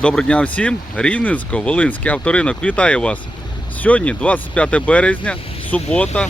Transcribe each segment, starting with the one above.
Доброго дня всім! Рівненсько, Волинський авторинок вітає вас. Сьогодні 25 березня, субота.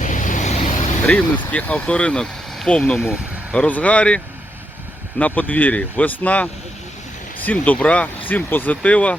Рівненський авторинок в повному розгарі. На подвір'ї весна. Всім добра, всім позитива,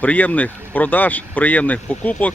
приємних продаж, приємних покупок.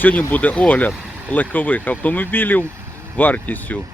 Сьогодні буде огляд легкових автомобілів вартістю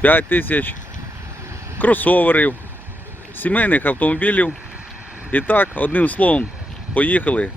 5 тисяч, кросоверів, сімейних автомобілів. І так, одним словом, поїхали.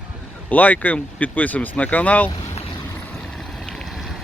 Лайкаємо, підписуємось на канал.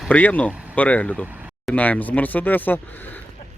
Приємного перегляду. Починаємо з Мерседеса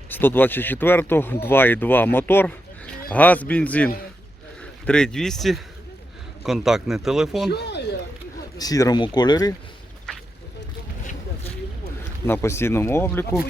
124 2,2 мотор, газ, бензин 3200, контактний телефон в сірому кольорі. На постійному обліку.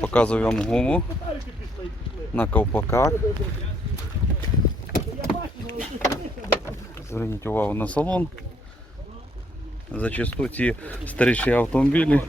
Показую вам гуму на ковпаках. Зверніть увагу на салон. Зачасту ці старіші автомобілі,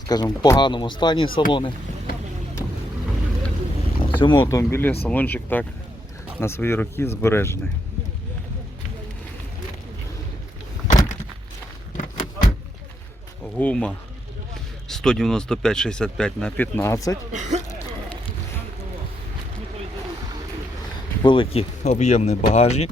скажімо, в поганому стані салони. В цьому автомобілі салончик так на свої роки збережений. Гума 195-65 на 15. Великий об'ємний багажник.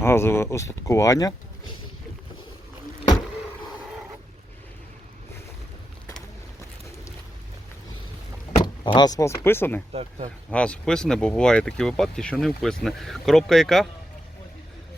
Газове остаткування. Газ у вас вписаний? Так, так. Газ вписаний, бо бувають такі випадки, що не вписаний. Коробка яка?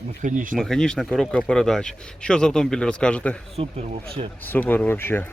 Механічно. Механічна коробка передач. Що за автомобіль розкажете? Супер вообще. Супер взагалі.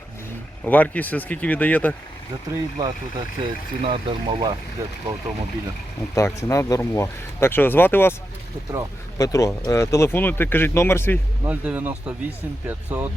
Вартість скільки віддаєте? За 3,2 тут це ціна дармова для такого автомобіля. Так, ціна дармова. Так що звати вас Петро. Петро. Е, Телефонуйте, кажіть номер свій. 098 500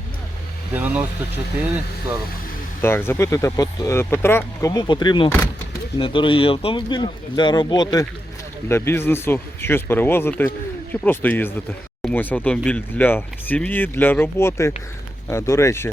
94 40. Так, запитуйте Пет- е, Петра, кому потрібно недорогий автомобіль для роботи, для бізнесу, щось перевозити чи просто їздити. Комусь автомобіль для сім'ї, для роботи. Е, До речі,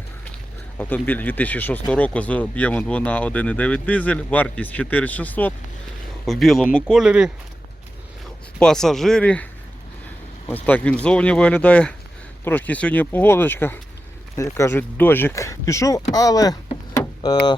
автомобіль 2006 року з об'ємом двигуна 1,9 дизель, вартість 4600 в білому кольорі, в пасажирі. Ось так він зовні виглядає. Трошки сьогодні погодочка, як кажуть, дощик пішов, але Е,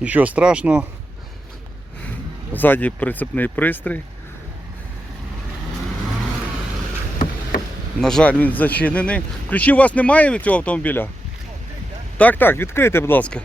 нічого страшного. Ззаді прицепний пристрій. На жаль, він зачинений. Ключів у вас немає від цього автомобіля? Так, так, відкрийте, будь ласка.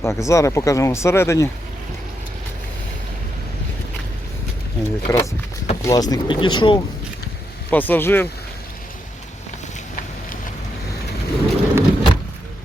Так, зараз покажемо всередині. Якраз власник підійшов, пасажир.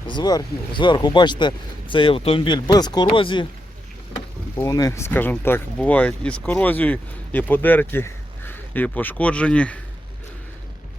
Зверху, зверху бачите, цей автомобіль без корозії, бо вони, скажімо так, бувають і з корозією, і подерті, і пошкоджені.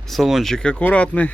Салончик акуратний.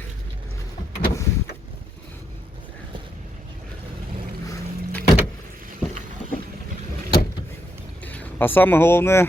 А саме головне,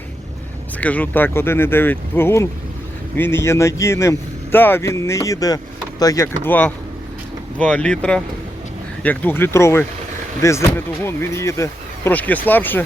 скажу так, 1,9 двигун, він є надійним. Та він не їде так як 2 2 літра, як 2-літровий дизельний двигун, він їде трошки слабше,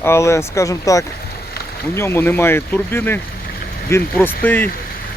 але, скажімо так, в ньому немає турбіни, він простий,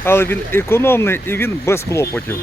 але він економний і він без клопотів.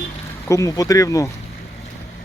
Кому потрібно,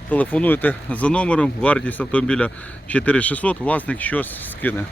телефонуйте за номером, вартість автомобіля 4600, власник щось скине.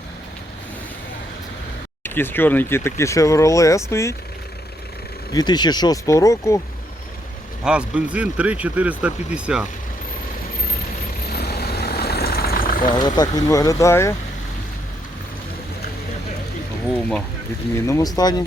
Якийсь чорненький такий Chevrolet стоїть 2006 року. Газ, бензин 3,450. Так, отак він виглядає. Гума в відмінному стані.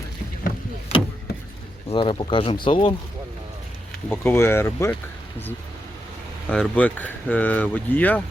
Зараз покажемо салон. Боковий аербек. Аербек е, водія.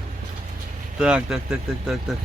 Так, так, так, так, так, так.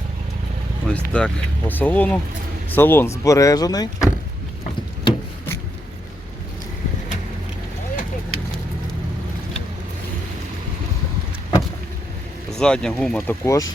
Ось так по салону. Салон збережений. Задня гума також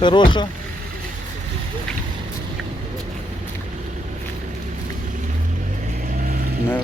хороша.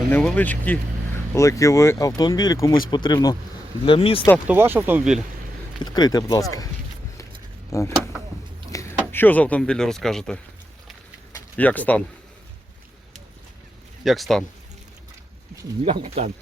Невеличкий легкий автомобіль, комусь потрібно для міста. То ваш автомобіль? Відкрийте, будь ласка. Так. Що за автомобіль розкажете? Як стан? Як стан? Як там?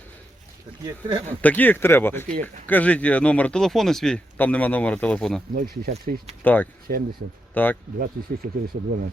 Такі як треба. Такі, як треба. Такі як Кажіть е, номер телефону свій, там нема номера телефону. 066 Так, 70 так. 26 412.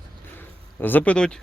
Запитувати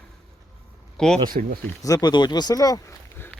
кого? Василь, Василь. Запитувати Василя,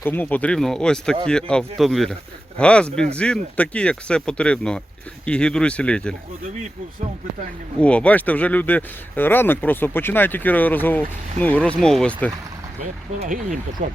кому потрібно ось такі автомобілі. Газ, бензин, такі, як все потрібно. І гідроусилитель. Ходові по всьому питанню. О, бачите, вже люди ранок просто починають тільки розмову, ну, розмову вести. Ми порогинім, то що?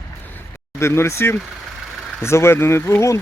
1.07, заведений двигун.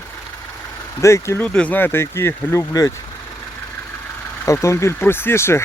Деякі люди, знаєте, які люблять автомобіль простіше,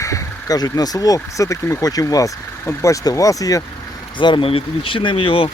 кажуть на село, все-таки ми хочемо вас. От бачите, у вас є. Зараз ми відчинимо його.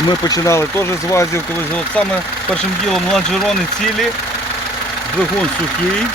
Ми починали теж з вазів, коли от саме першим ділом лонжерони цілі, двигун сухий.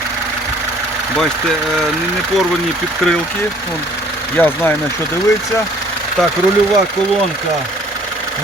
Бачите, е, не порвані підкрилки. Я знаю на що дивитися. Так, рульова колонка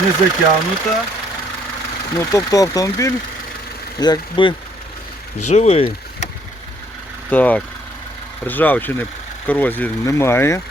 не затягнута. Ну, тобто автомобіль якби живий. Так. Ржавчини корозії немає.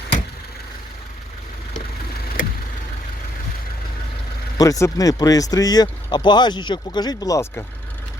Прицепний пристрій є. А багажничок покажіть, будь ласка.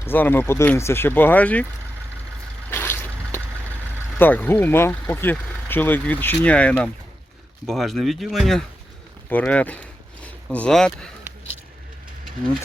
Зараз ми подивимося ще багажник. Так, гума, поки чоловік відчиняє нам багажне відділення. Вперед, назад. От.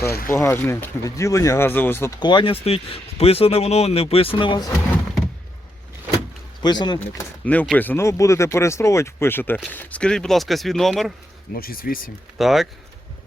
Так, багажне відділення, газове устаткування стоїть. Вписане воно, не вписане у вас? Вписане? Не вписано. Ну, будете перестровувати, впишете. Скажіть, будь ласка, свій номер. 068 Так,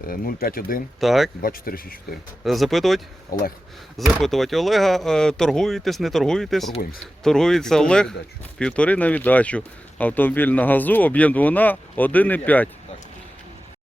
е, 051 так. 2464. Запитувати? Олег, Запитувати Олега. Е, Торгуєтесь, не торгуєтесь? торгуємося. Торгується Півтори Олег. передачу. Півтори на віддачу. Автомобіль на газу, об'єм двигуна 1,5. Так.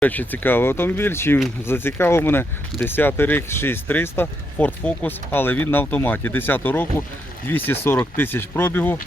Речі, цікавий автомобіль. Чим зацікавив мене 10 рік 6300 Ford Focus, але він на автоматі. 10 року 240 тисяч пробігу.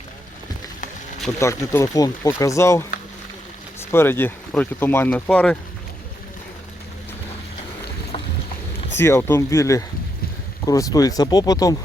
Контактний телефон показав. Спереді протитуманні фари. Ці автомобілі користуються попитом.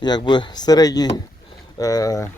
Якби середній е,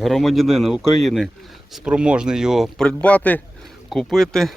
громадянин України спроможний його придбати, купити.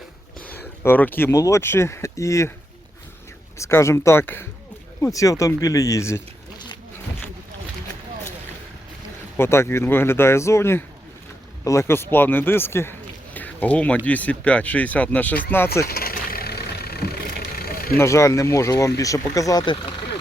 Роки молодші і, скажімо так, ну, ці автомобілі їздять. Отак він виглядає зовні. Легкосплавні диски. Гума 205 60 на 16. На жаль, не можу вам більше показати.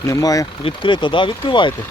Немає. Відкрито, да? Відкривайте.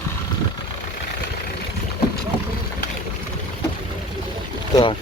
Так.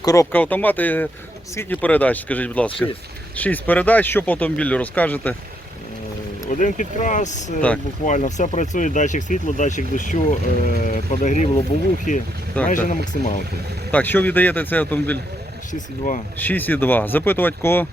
Коробка автомати. Скільки передач, скажіть, будь ласка? Шість. Шість передач. Що по автомобілю розкажете? Один підкрас, е, Так. буквально все працює, датчик світла, датчик дощу, е, подогрів лобовухи, Так, майже так. на максималки. Так, що віддаєте цей автомобіль? 6,2. 6,2. Запитувати кого?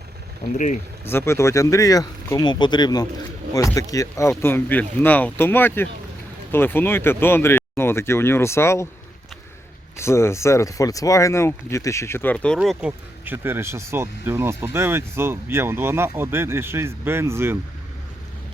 Андрій, Запитувати Андрія, кому потрібно ось такий автомобіль на автоматі. Телефонуйте до Андрія. Знову такий універсал з- серед Volkswagen 2004 року 4699 з об'ємом двигуна 1,6 бензин.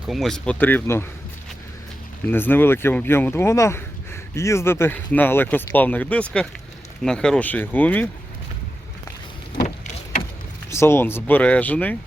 Комусь потрібно не з невеликим об'ємом двигуна їздити на легкосплавних дисках, на хорошій гумі. Салон збережений.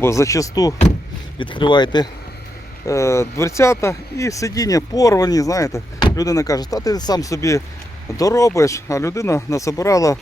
Бо зачасту відкриваєте е, дверцята і сидіння порвані, знаєте. Людина каже, та ти сам собі доробиш, а людина насобирала,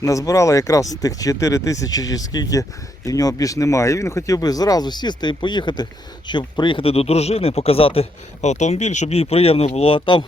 назбирала якраз тих 4 тисячі чи скільки, і в нього більш немає. І він хотів би зразу сісти і поїхати, щоб приїхати до дружини, показати автомобіль, щоб їй приємно було. А там,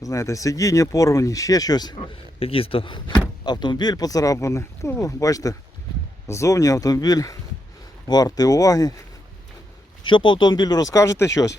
знаєте, сидіння порвані, ще щось, якийсь то автомобіль поцарапаний. То бачите, зовні автомобіль вартий уваги. Що по автомобілю розкажете щось?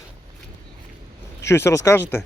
Щось розкажете?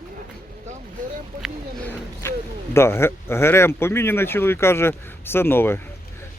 Там ГРМ поміняний, чоловік каже, все нове.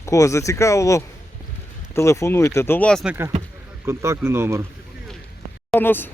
Кого зацікавило, телефонуйте до власника, контактний номер. Ланос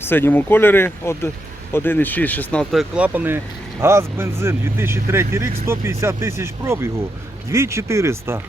в синьому кольорі, од- 1,6 16 клапани. Газ, бензин, 2003 рік, 150 тисяч пробігу, 2400.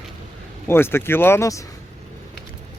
Ось такий Ланос.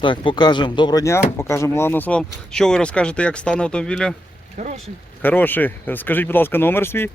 Так, покажемо. Доброго дня, покажемо Ланос вам. Що ви розкажете, як стан автомобіля? Хороший. Хороший. Скажіть, будь ласка, номер свій.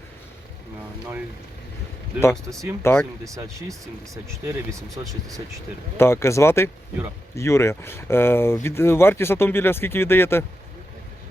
097 Так. 76 74 864. Так, звати Юра. Юрія. Е, від, вартість автомобіля скільки віддаєте?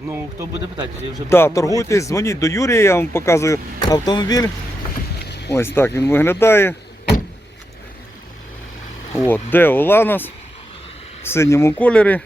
Ну, хто буде питати, я вже Так, торгуйтесь, дзвоніть до Юрія, я вам показую автомобіль. Ось так він виглядає. От, Део Ланос в синьому кольорі.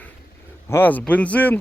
Газ, бензин.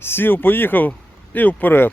Сів, поїхав і вперед.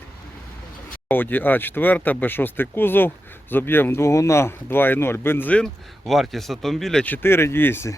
Audi A4, B6 кузов з об'ємом двигуна 2.0 бензин. Вартість автомобіля 4200.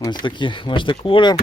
Ось такий бачите, колір.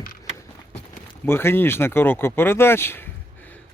Механічна коробка передач.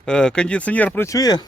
Е, Кондиціонер працює?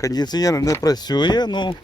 Кондиціонер не працює. Ну,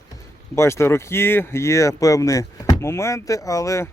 бачите, роки є певні моменти, але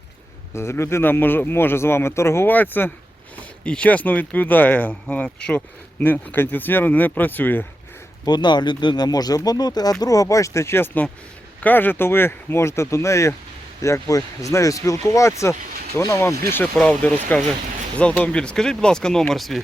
людина може, може з вами торгуватися і чесно відповідає, що не, кондиціонер не працює. Бо одна людина може обманути, а друга, бачите, чесно каже, то ви можете до неї якби, з нею спілкуватися, і вона вам більше правди розкаже за автомобіль. Скажіть, будь ласка, номер свій.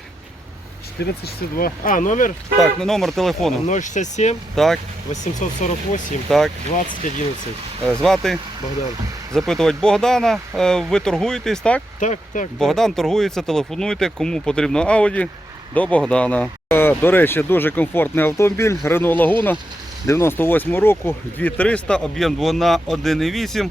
1462. А, номер Так, номер телефону. 067 Так, 848 так. 2011. Е, Звати, Богдан. запитувати Богдана. Е, Ви торгуєтесь, так? Так, так. Богдан торгується, телефонуйте, кому потрібно Audi, до Богдана. Е, До речі, дуже комфортний автомобіль Renault Laguna 98 року, 2300, об'єм двигуна 1,8.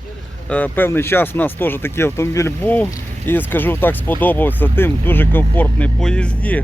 Е, Певний час у нас теж такий автомобіль був і скажу так, сподобався тим дуже комфортний по їзді.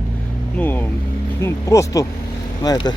Ну, ну просто, знаєте,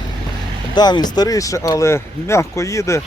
да, він старіший, але м'яко їде.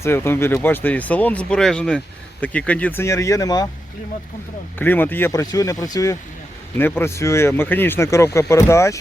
Цей автомобіль, бачите, і салон збережений. Такий кондиціонер є, нема. Клімат-контроль. Клімат є, працює, не працює? Не працює. Механічна коробка передач.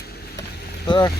Так.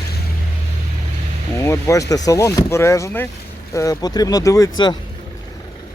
От, бачите, салон збережений. Е, потрібно дивитися,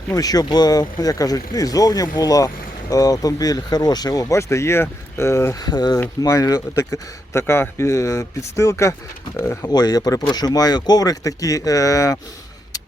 ну, щоб, е, як кажуть, ну, і зовні була. е, Автомобіль хороший. О, бачите, є е, е, має так, така підстилка. Е, ой, я перепрошую, має коврик такий. Е,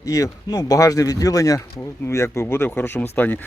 і ну, багажне відділення ну, якби буде в хорошому стані.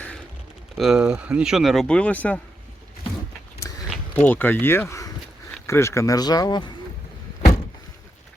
Е, нічого не робилося. Полка є, кришка не ржава.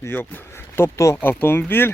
Йоп. Тобто автомобіль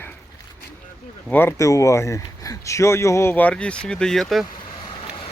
вартий уваги. Що його вартість віддаєте?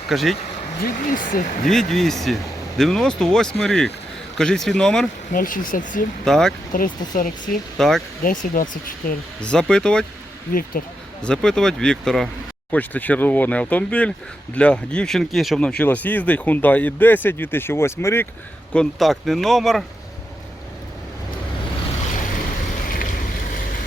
Кажіть. 200 2200. 98 рік. Кажіть свій номер. 067 Так, 347 так. 1024. Запитувати. Віктор. Запитувати Віктора. Хочете червоний автомобіль для дівчинки, щоб навчилась їздити. Hyundai i10, 2008 рік, контактний номер.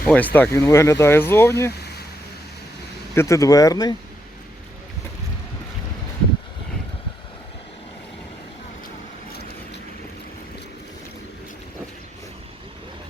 Ось так він виглядає ззовні. П'ятидверний.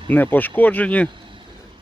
Не пошкоджені.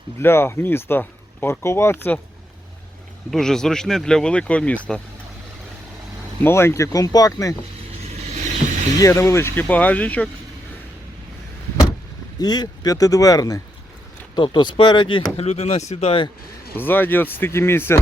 Для міста паркуватися. Дуже зручний для великого міста. Маленький, компактний. Є невеличкий багажничок. І п'ятидверний. Тобто спереді людина сідає, ззаді от стільки місця.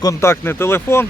Контактний телефон.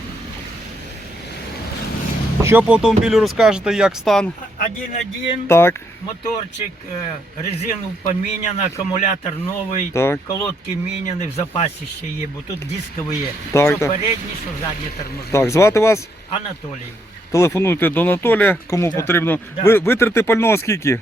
Що по автомобілю розкажете, як стан? 1.1, Так, моторчик, е, резину поміняна, акумулятор новий, так, колодки міняні, в запасі ще є, бо тут дискові є. Так, що так. передні, що задні тормози. так. Звати вас? Анатолій. Телефонуйте до Анатолія, кому Да, потрібно. да. Ви витрати пального скільки?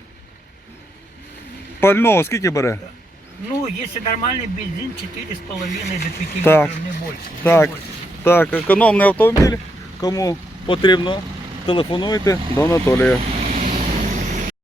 Пального скільки бере? Ну, якщо нормальний бензин, 4,5 до 5 Так, літрів, не більше. так. Не більше. Так, економний автомобіль. Кому потрібно, телефонуйте до Анатолія.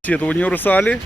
Світ в універсалі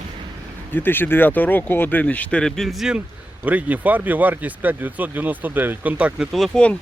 2009 року 1,4 бензин в рідній фарбі, вартість 5999. Контактний телефон.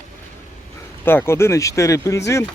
Так, 1,4 бензин.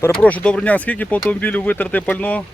Перепрошую, доброго дня, скільки по автомобілю витрати пального?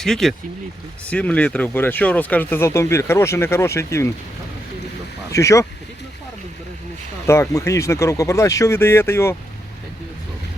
Скільки? 7 літрів. 7 літрів бере. Що розкажете за автомобіль? Хороший, не хороший, який він? Чи що? Рідна фарба, збережений стан. Так, механічна коробка передач. Що віддаєте його?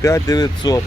5900.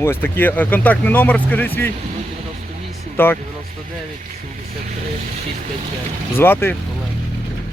Ось такий е, контактний номер, скажіть свій. 98, Так. 99, 73, 655. Звати? Олег.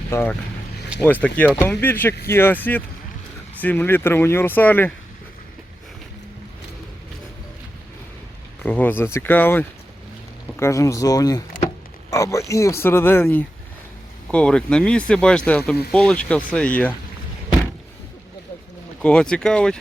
Так. Ось такий автомобільчик Kia Ceed. 7 літрів в універсалі. Кого зацікавить, покажемо ззовні. Або і всередині коврик на місці, бачите, автомобіль, полочка, все є. Кого цікавить,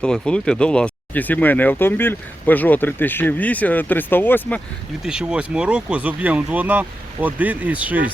телефонуйте до власника. Сімейний автомобіль Peugeot 3008, 308 2008 року з об'ємом двигуна 1,6.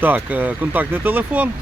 Так, е, контактний телефон.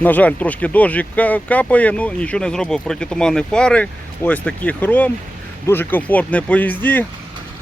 На жаль, трошки дощик капає, ну нічого не зробив. Протитуманні фари, ось такий хром, дуже комфортний поїзді.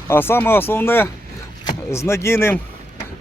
А саме основне з надійним,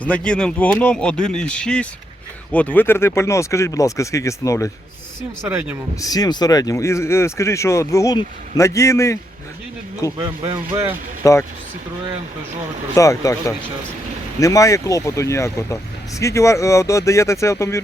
з надійним двигуном 1,6. От витрати пального, скажіть, будь ласка, скільки становлять? 7 в середньому. 7 в середньому. І е, скажіть, що двигун надійний. Надійний двигун, BMW, Так, Citroën, Peugeot Так, так, так. час. немає клопоту ніякого. Так. Скільки е, даєте цей автомобіль?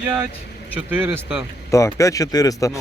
5 400, Так, 5400. ну,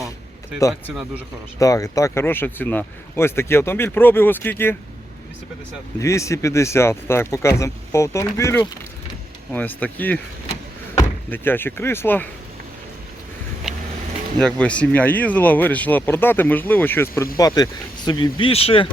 це і Так. так ціна дуже хороша. Так, так, хороша ціна. Ось такий автомобіль. Пробігу скільки? 250. 250. Так, показуємо по автомобілю. Ось такі дитячі крісла. Якби сім'я їздила, вирішила продати, можливо, щось придбати собі більше,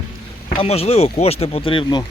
а можливо, кошти потрібно.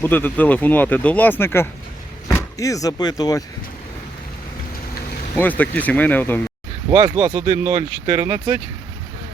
Будете телефонувати до власника і запитувати. Ось такий сімейний автомобіль. ВАЗ-21014,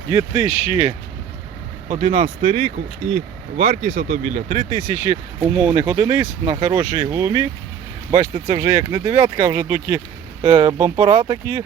2011 рік і вартість автомобіля 3000 умовних одиниць на хорошій гумі. Бачите, це вже як не дев'ятка, а вже дуті е, бампера такі.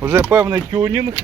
Вже певний тюнінг.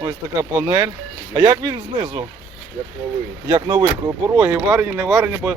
Ось така панель. А як він знизу? Як новий. Як новий. Пороги варені, не варені, бо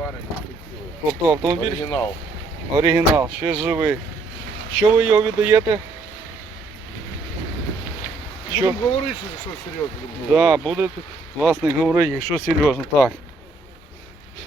тобто автомобіль Оригінал. оригінал, ще живий. Що ви його віддаєте? Що? говорити, що серйозно. Да, буде власник говорити, якщо серйозно, так.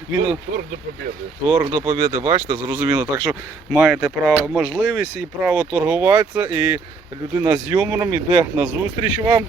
Він Торг до побіди. торг до побіди, бачите, зрозуміло. Так що маєте право, можливість і право торгуватися, і людина з юмором йде на зустріч вам.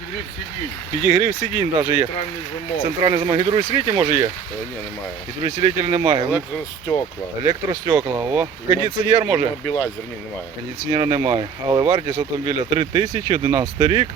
Підігрів сидіть. Підігрів сидінь навіть є. Центральний замок. Центральний замок гідроусилитель може є? Е, Ні, немає. Гідроусилителя немає. Електростекла. Електростекла, о. Кондиціонер може? Білайзер, ні, немає. Кондиціонера немає. Але вартість автомобіля 3000, 11 рік.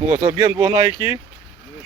От, об'єм двигуна який? Ну,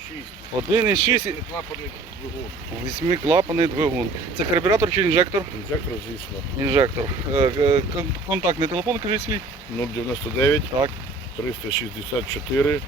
6. 1,6, Клапаний двигун. 8 клапаний двигун. Це карбюратор чи інжектор? Інжектор, звісно. Інжектор. Е, е, кон- Контактний телефон, кажіть свій. 099 Так. 364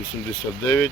89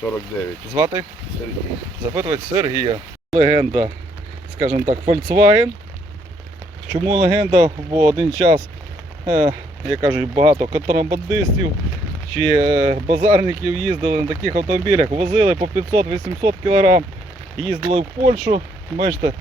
49. Звати? Сергій. Запитувати Сергія. Легенда, скажімо так, Volkswagen. Чому легенда? Бо один час, е, як кажуть, багато контрабандистів чи е, базарників їздили на таких автомобілях, возили по 500-800 кг, їздили в Польщу, бачите,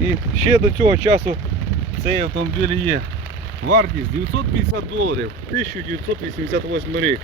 і ще до цього часу цей автомобіль є. Вартість 950 доларів, 1988 рік.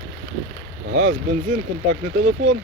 Газ, бензин, контактний телефон.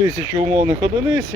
тисячу умовних одиниць.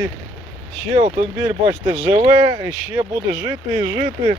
Ще автомобіль, бачите, живе ще буде жити і жити,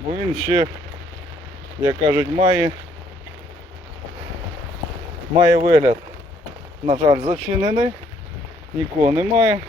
бо він ще, як кажуть, має, має вигляд. На жаль, зачинений, нікого немає.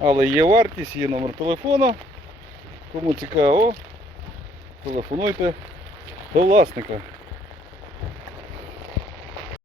Але є вартість, є номер телефона. Кому цікаво, телефонуйте до власника.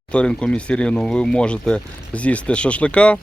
Сторінку місті Рівно ви можете з'їсти шашлика.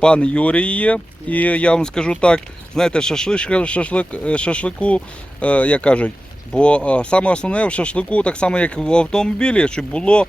Пан Юрій є. І я вам скажу так, знаєте, шашлик, шашлик, шашлику, е, як кажуть, бо е, саме основне в шашлику, так само як в автомобілі, щоб було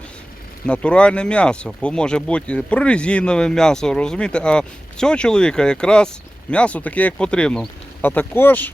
натуральне м'ясо. Бо може бути прорезинове м'ясо, розумієте? А цього чоловіка якраз м'ясо таке, як потрібно. А також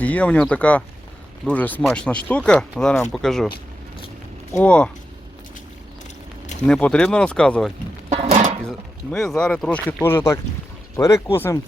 є в нього така дуже смачна штука. Зараз вам покажу. О! Не потрібно розказувати. Ми зараз трошки теж так перекусимо.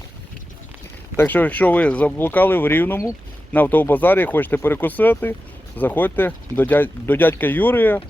Так що, якщо ви заблукали в Рівному на автобазарі, хочете перекусити, заходьте до, дядь, до дядька Юрія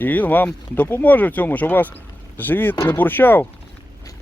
і він вам допоможе в цьому, щоб у вас живіт не бурчав,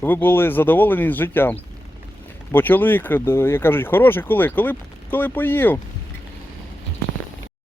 ви були задоволені життям. Бо чоловік, як кажуть, хороший коли? Коли, коли поїв.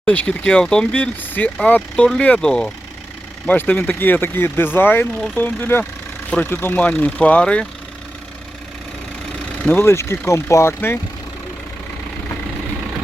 Такий автомобіль Seat Toledo. Бачите, він такий, такий дизайн автомобіля, протитуманні фари. Невеличкий компактний.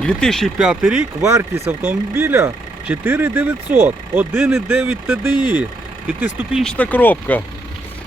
2005 рік, вартість автомобіля 4900, 1,9 TDI. П'ятиступінчата коробка.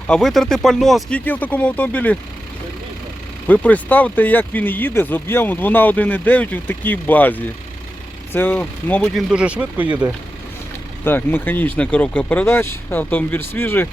А витрати пального скільки в такому автомобілі? Ви представте, як він їде з об'ємом 2 на 1,9 в такій базі. Це, мабуть, він дуже швидко їде. Так, механічна коробка передач, автомобіль свіжий.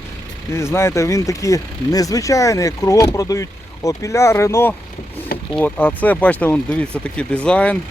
І знаєте, він такий незвичайний, як кругом продають Opel, Renault. От, а це, бачите, вон, дивіться, такий дизайн.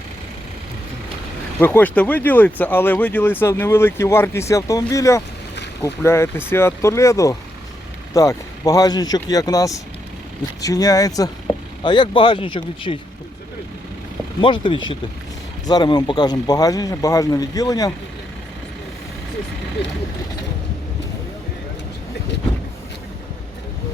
Ви хочете виділитися, але виділитися в невеликій вартісті автомобіля. Купляєте Seat Toledo. Так, багажничок як у нас відчиняється. А як багажничок відчить? Можете відчити? Зараз ми вам покажемо багажничок, багажне відділення.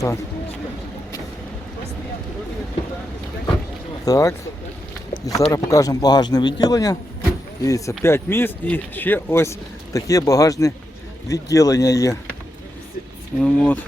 Так. Так. І зараз покажемо багажне відділення. Дивіться, 5 місць і ще ось таке багажне відділення є. Ну, От.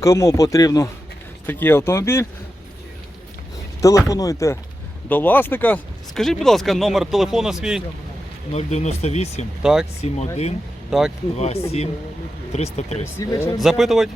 Кому потрібно такий автомобіль, телефонуйте до власника. Скажіть, будь ласка, номер телефону свій. 098 Так, 71 так. 27 303. Запитувати?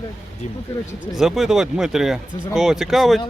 Запитувати Дмитрія. Кого цікавить?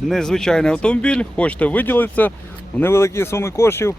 Незвичайний автомобіль, хочете виділитися в невеликі суми коштів,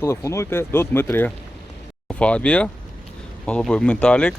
телефонуйте до Дмитрія. Фабія, голубий металік.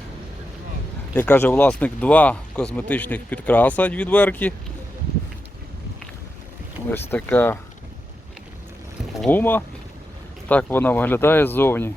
Як каже власник, два косметичних підкраса від верки. Ось така гума. Так вона виглядає ззовні.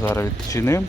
Зараз відчинимо.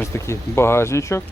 Ось такий багажничок.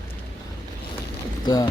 Так.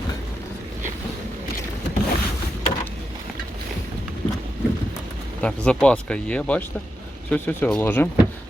Так, запаска є, бачите? Все, все, все, ложимо.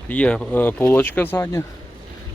Є е, полочка задня,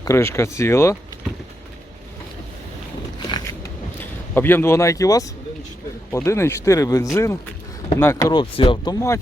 кришка ціла. Об'єм двигуна який у вас? 1,4 бензин. На коробці автомат.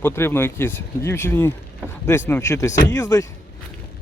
Потрібно якійсь дівчині десь навчитися їздити.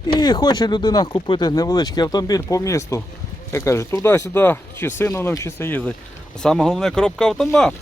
І хоче людина купити невеличкий автомобіль по місту. Я кажу, туди-сюди, чи сину навчиться їздити. А саме головне коробка автомат.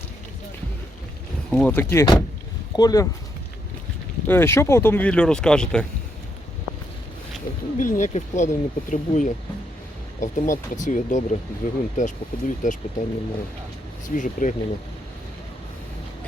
Ось такий колір. Е, Що по автомобілю розкажете? Автомобіль ніяких вкладень не потребує. Автомат працює добре, двигун теж по ходові теж питань немає. Свіжо пригнано.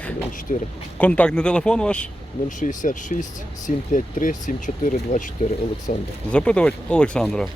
1.4. Контактний телефон ваш? 066 753 7424 Олександр. Запитувати Олександра.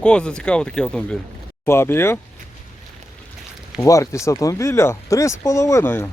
Кого зацікавив такий автомобіль? Фабія. Вартість автомобіля 3,5.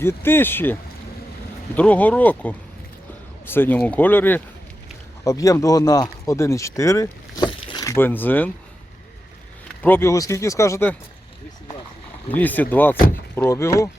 2002 року. В синьому кольорі. Об'єм двигуна 1,4. Бензин. Пробігу скільки скажете? 220 пробігу.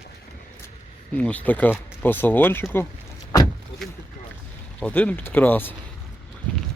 Ось така по салончику. Один підкрас Один підкрас.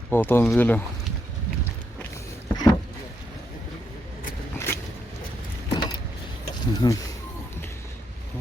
по автомобілю.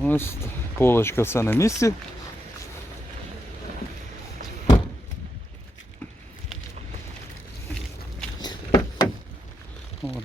Ось полочка все на місці.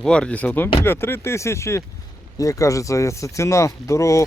Вартість автомобіля 3000. Як кажеться, це ціна дорогого,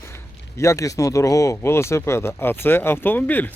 якісного дорогого велосипеда. А це автомобіль.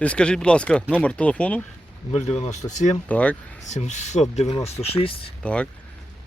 І скажіть, будь ласка, номер телефону. 097 Так, 796 так,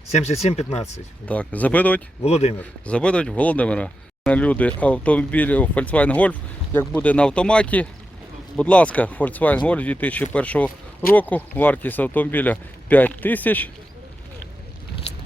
77 15. так. Запитувати? Володимир. Запитувати Володимира. Люди автомобіль Volkswagen Golf, як буде на автоматі. Будь ласка, Volkswagen Golf 2001 року. Вартість автомобіля 5 тисяч.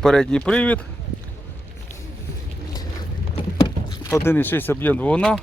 Передній привід. 1,6 об'єм двигуна.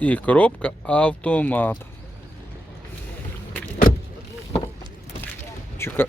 І коробка автомат.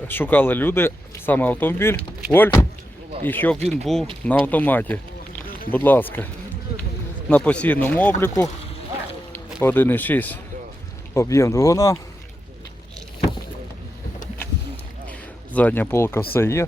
Шукали люди саме автомобіль Golf і щоб він був на автоматі. Будь ласка, на постійному обліку 1,6 об'єм двигуна. Задня полка все є.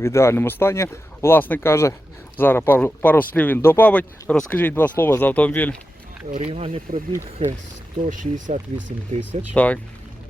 В ідеальному стані. Власник каже, зараз пару, пару слів він добавить. Розкажіть два слова за автомобіль. Оригінальний пробіг 168 тисяч. Так,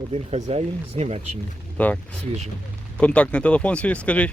Один хазяїн з Німеччини. так. Свіжий. Контактний телефон свій скажіть.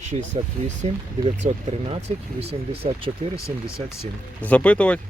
068 913 84 77. Запитувати.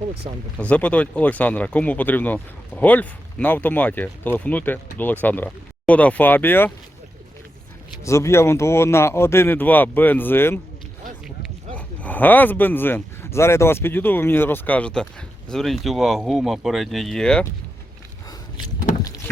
Олександр. запитувати Олександра. Кому потрібно гольф на автоматі? Телефонуйте до Олександра. Шкода Фабія. З об'ємом двигуна на 1,2 бензин. Газ бензин. Зараз я до вас підійду, ви мені розкажете. Зверніть увагу, гума передня є.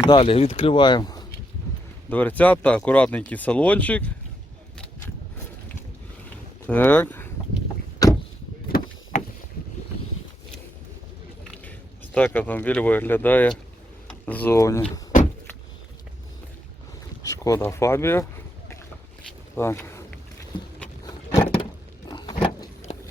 Далі відкриваємо дверцята, акуратненький салончик. Так. Ось так автомобіль виглядає ззовні. Шкода Фабія. Так.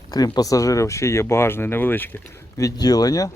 Крім пасажирів, ще є багажне невеличке відділення.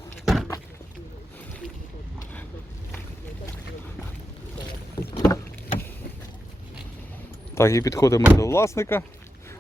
Так, і підходимо до власника.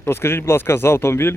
Розкажіть, будь ласка, за автомобіль.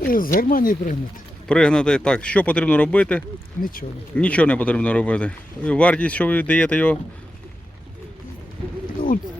З Германії пригнути. Пригнати. Так, що потрібно робити? Нічого. Нічого не потрібно робити. Вартість, що ви даєте його?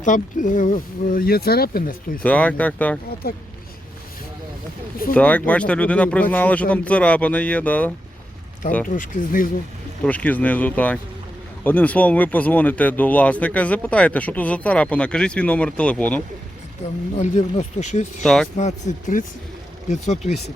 Там є царапина з тої Так, так, так. А так. Так, бачите, людина признала, що там царапина є, да. Там так. трошки знизу. трошки знизу, так. Одним словом, ви позвоните до власника, запитаєте, що тут за царапина, кажіть свій номер телефону. Там 096 Так. 16 30 508.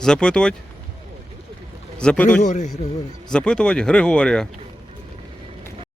Запитувати. Запитувати, Григорій, Григорій. запитувати Григорія.